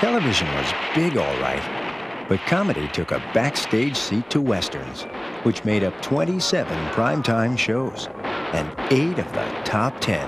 Television was big, all right, but comedy took a backstage seat to westerns, which made up 27 primetime shows and eight of the top 10.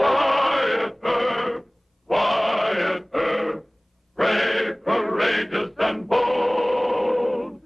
Wyatt Earp, Wyatt Earp, brave, courageous, and bold.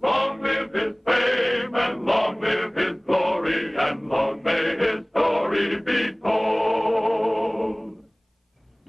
Long his glory, and long may his story be told.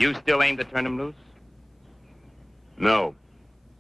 You still aim to turn him loose? No.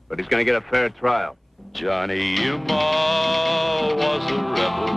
But he's going to get a fair trial. Johnny Yuma was a rebel.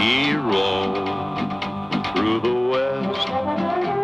He roamed through the West.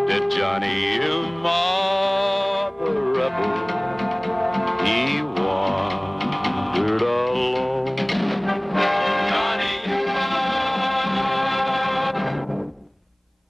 Did Johnny Yuma, the rebel, he wandered alone. Johnny Yuma.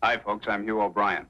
Hi, folks. I'm Hugh O'Brien.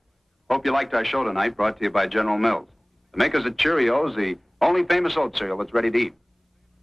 Hope you liked our show tonight, brought to you by General Mills. The makers of Cheerios, the only famous oat cereal that's ready to eat.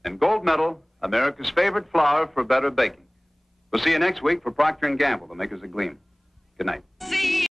And Gold Medal, America's favorite flour for better baking. We'll see you next week for Procter & Gamble, the makers of Gleam. Good night.